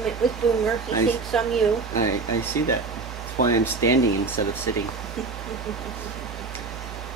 morning. Having a moment with Boomer. He I- thinks I'm you. I, I see that. That's why I'm standing instead of sitting.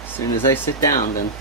as soon as I sit down, then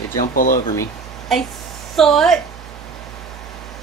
they jump all over me. I thought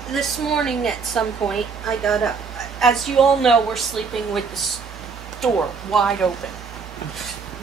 this morning at some point I got up. As you all know, we're sleeping with the door wide open.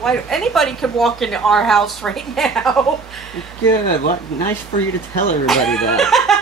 Why anybody could walk into our house right now. Good. What? Nice for you to tell everybody that.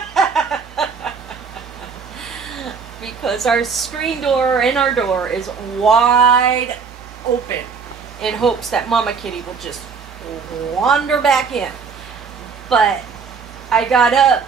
because our screen door and our door is wide open in hopes that Mama Kitty will just wander back in. But I got up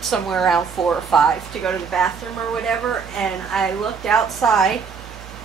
somewhere around four or five to go to the bathroom or whatever, and I looked outside,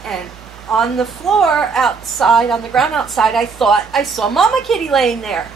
and on the floor outside, on the ground outside, I thought I saw Mama Kitty laying there.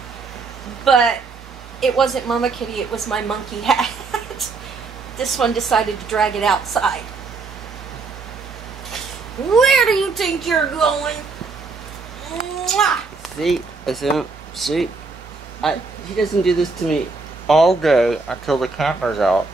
But it wasn't Mama Kitty, it was my monkey hat. this one decided to drag it outside. Where do you think you're going? Mwah! see, I see, see, I, he doesn't do this to me all day until the camera's out,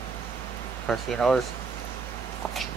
because he knows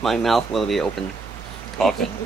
my mouth will be open talking.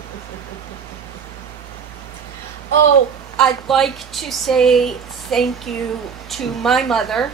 Oh, I'd like to say thank you to my mother.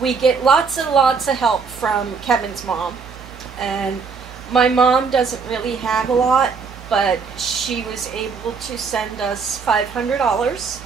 We get lots and lots of help from Kevin's mom. And my mom doesn't really have a lot, but she was able to send us $500,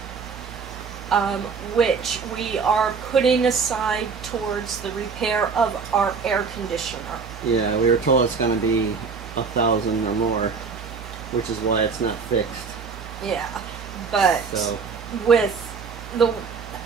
um, which we are putting aside towards the repair of our air conditioner. yeah, we were told it's going to be a thousand or more, which is why it's not fixed. Yeah, but So, with the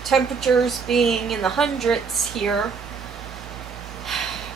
temperatures being in the hundreds here,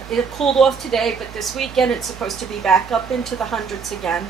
it cooled off today, but this weekend it's supposed to be back up into the hundreds again.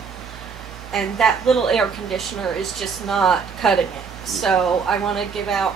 And that little air conditioner is just not cutting it. So I want to give out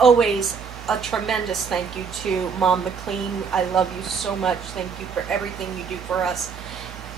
always a tremendous thank you to Mom McLean. I love you so much. Thank you for everything you do for us.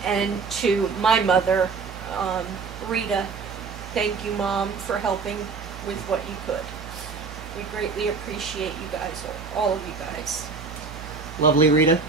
And to my mother, um, Rita, thank you, Mom, for helping with what you could. We greatly appreciate you guys, all of you guys. lovely Rita.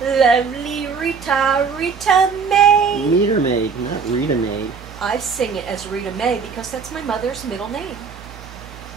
Lovely Rita, Rita May. Rita May, not Rita May. I sing it as Rita May because that's my mother's middle name.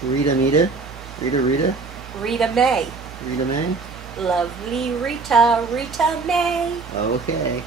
Rita Mita? Rita Rita? Rita May. Rita May? Lovely Rita, Rita May. Okay.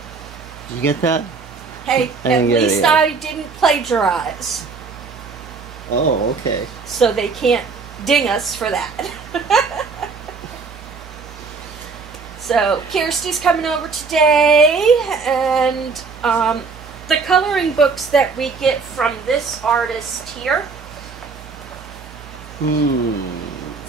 Did you get that? Hey, at didn't get it least. I didn't plagiarize, Oh, okay. so they can't ding us for that. so Kirsty's coming over today, and um, the coloring books that we get from this artist here. Hmm.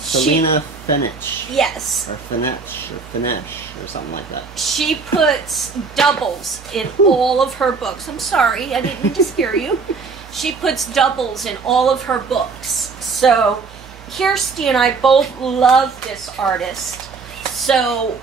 She- Selina Fenech. Yes, Or Finech, or Finech, or something like that. she puts doubles in all of her books. I'm sorry, I didn't mean to scare you. She puts doubles in all of her books. So, Kirsty and I both love this artist. So,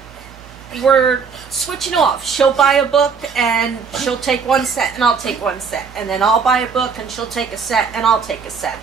we're switching off. She'll buy a book and she'll take one set, and I'll take one set. And then I'll buy a book and she'll take a set, and I'll take a set.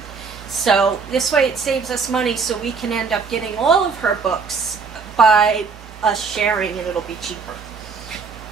So, this way it saves us money so we can end up getting all of her books by us sharing, and it'll be cheaper.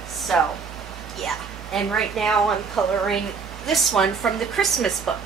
So, yeah. And right now I'm coloring this one from the Christmas book.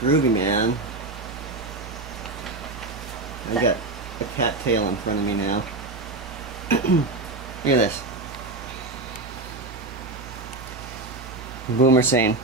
Groovy man. I got a cat tail in front of me now. Look at this. Boomer saying,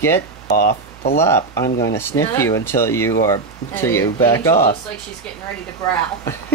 "Get off the lap. I'm going to sniff you until you are until you back Angel off." Looks like she's getting ready to growl.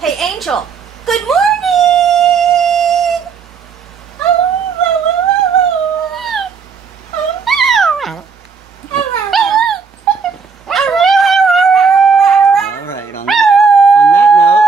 hey, Angel. Good morning. All right. On that, on that note,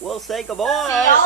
we'll say goodbye.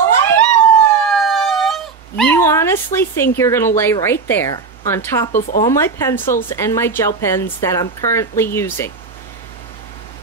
You honestly think you're going to lay right there on top of all my pencils and my gel pens that I'm currently using.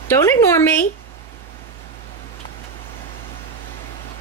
Don't ignore me.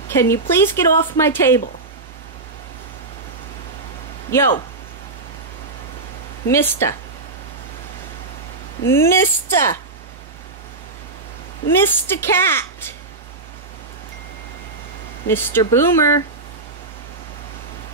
Can you please get off my table? Yo. Mister. Mister. Mr. Cat. Mr. Boomer.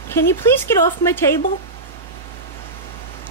Can you please get off my table?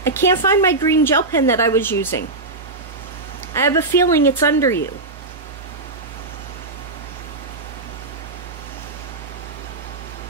I can't find my green gel pen that I was using. I have a feeling it's under you.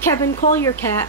Kevin, call your cat.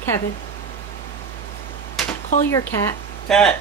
Kevin. Call your cat. Cat.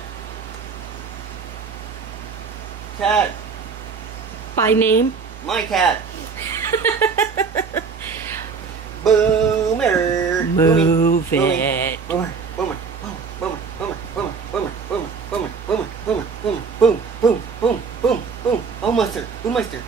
Cat. By name. My cat. Move it. Boomer. Boomer. Boomer. Boomer. Boomer. Boomer. Boomer. Boomer. Boomer. Boomer. Boomer. Boom. Boom. Boom. Boom. Boom. Boommaster. Boommaster.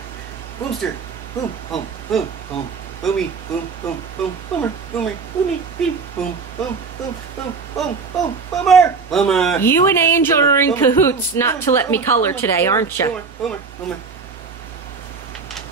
Boomster. Boom. Boom. Boom. Boom. Boomy. Boom. Boom. Boom. Boomer. Boomer. Boomy. Beep. Boom. Boom. Boom. Boom. Boom. Boom. Boomer. Boomer. You and Angel are in cahoots not to let me color today, aren't you? Boomer. Boomer. Boomer.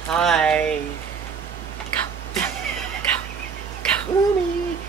Hi. Go. Go. Boomy. Go. Go. Boomer.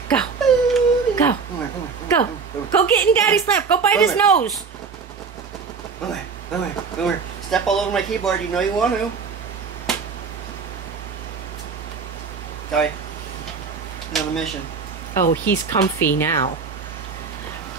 Boomer. Go. Go Go get in Daddy's lap. Go bite his nose. Boomer. Boomer. Boomer. Step all over my keyboard. You know you want to. Sorry. I'm a mission. Oh, he's comfy now.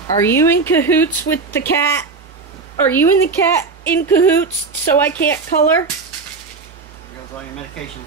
Are you in cahoots with the cat? Are you and the cat in cahoots so I can't color? Here goes all your medication.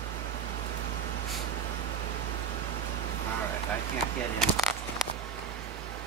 Alright, I can't get in.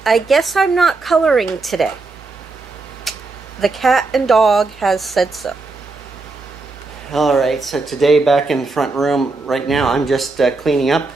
I guess I'm not coloring today. The cat and dog has said so. Alright, so today back in the front room, right now I'm just uh, cleaning up.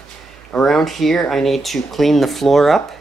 Around here I need to clean the floor up.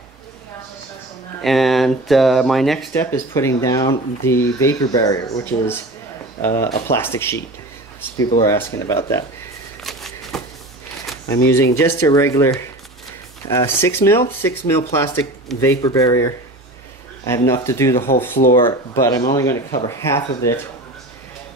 And uh, my next step is putting down the vapor barrier, which is uh, a plastic sheet. So people are asking about that. I'm using just a regular uh, 6 mil, 6 mil plastic vapor barrier. I have enough to do the whole floor, but I'm only going to cover half of it.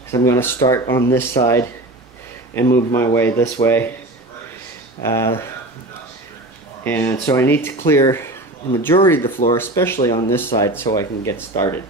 So I'm going to start on this side and move my way this way. Uh, and so I need to clear the majority of the floor, especially on this side, so I can get started.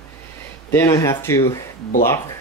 Then I have to block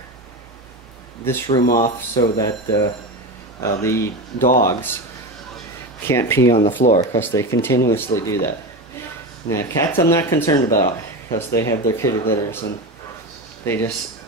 this room off so that uh, uh, the dogs can't pee on the floor because they continuously do that. Now cats I'm not concerned about because they have their kitty litters and they just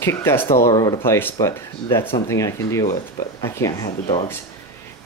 kick dust all over the place, but that's something I can deal with. But I can't have the dogs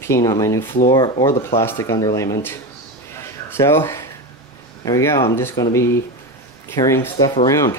peeing on my new floor or the plastic underlayment. So there we go. I'm just going to be carrying stuff around.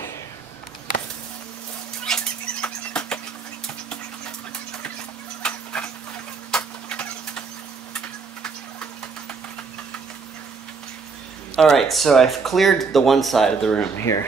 Alright, so I've cleared the one side of the room here.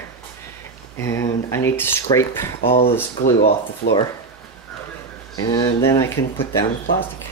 And I need to scrape all this glue off the floor. And then I can put down the plastic.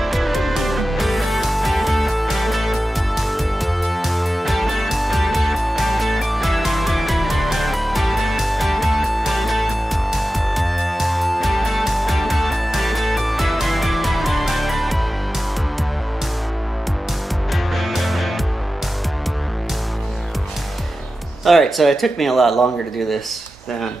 Alright, so it took me a lot longer to do this than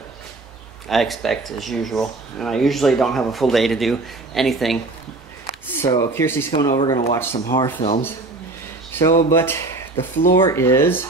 I expect as usual. And I usually don't have a full day to do anything. So Kirsty's coming over, gonna watch some horror films. So, but the floor is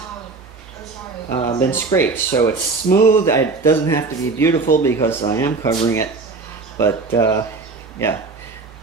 uh, been scraped, so it's smooth. It doesn't have to be beautiful because I am covering it. But uh, yeah,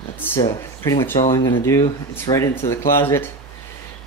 that's uh, pretty much all I'm gonna do. It's right into the closet,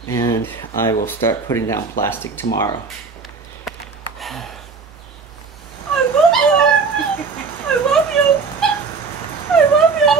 and I will start putting down plastic tomorrow. I love you. I love you. I love you.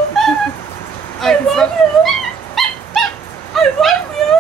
I love you. I love you.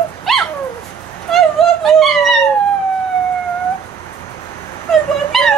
I love you. I love you.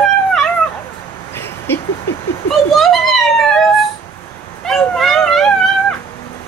Hello, neighbors. Hello.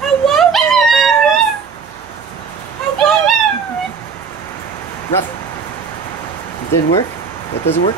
Hello, neighbors. Hello. Rough. It didn't work? That doesn't work?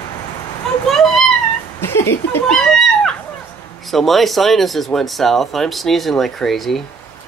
Hello. Hello. So my sinuses went south. I'm sneezing like crazy.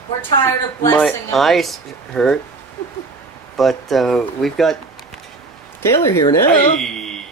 We're tired of My blessing him. eyes hurt. But uh, we've got Taylor here now. Hey.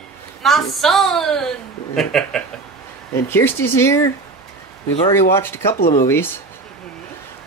My son. And Kirsty's here. We've already watched a couple of movies.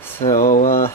So, uh,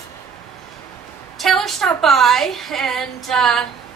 Taylor stopped by, and uh, a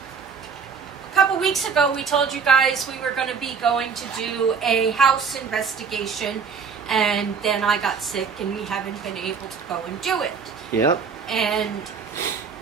couple weeks ago we told you guys we were going to be going to do a house investigation, and then I got sick, and we haven't been able to go and do it. yep, And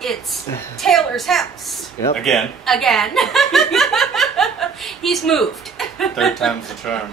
it's Taylor's house yep. Again, again. He's moved. third time's the charm.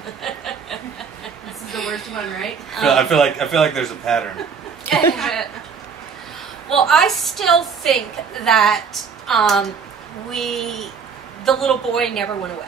This is the worst one, right? I feel, I feel like I feel like there's a pattern. well, I still think that um, we, the little boy, never went away.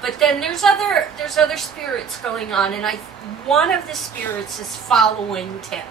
But then there's other there's other spirits going on, and I one of the spirits is following Taylor.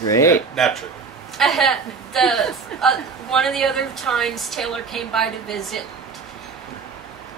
Great. Naturally. the uh, one of the other times Taylor came by to visit,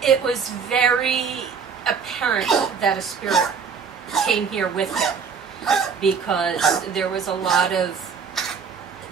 it was very apparent that a spirit came here with him because there was a lot of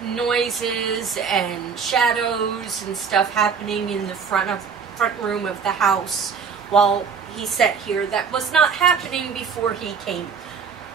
noises and shadows and stuff happening in the front of front room of the house while he sat here that was not happening before he came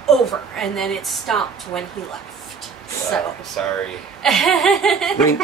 over and then it stopped when he left so Oh, sorry. I mean,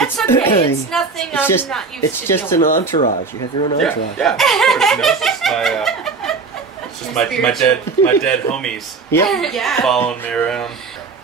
It's okay. It's nothing it's I'm just, not used it's to just an entourage. You have your own entourage. yeah. Of course, it's just my, uh, it's just my, my dead my dead homies Yep. Yeah. following me around.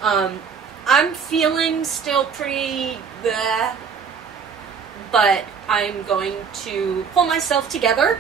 Um, I'm feeling still pretty bleh, but I'm going to pull myself together,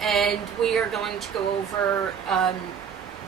and we are going to go over. Um,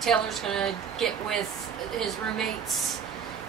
Taylor's going to get with his roommates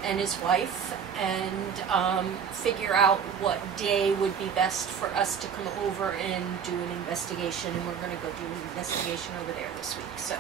and his wife and um, figure out what day would be best for us to come over and do an investigation. And we're going to go do an investigation over there this week. So.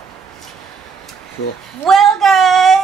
Cool. Well, guys,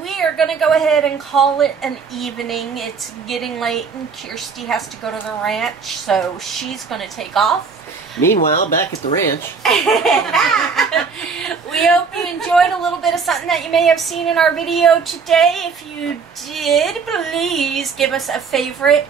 we are going to go ahead and call it an evening. It's getting late, and Kirsty has to go to the ranch, so she's going to take off. Meanwhile, back at the ranch, we hope you enjoyed a little bit of something that you may have seen in our video today. If you did, please give us a favorite.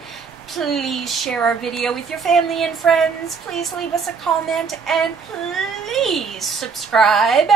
Please share our video with your family and friends. Please leave us a comment and please subscribe.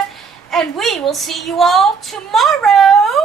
And we will see you all tomorrow.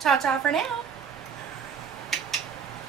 Ta ta for now.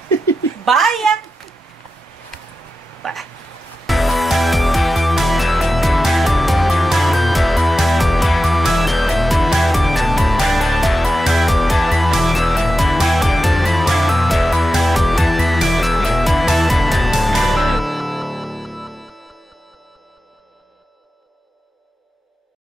Bye. Bye.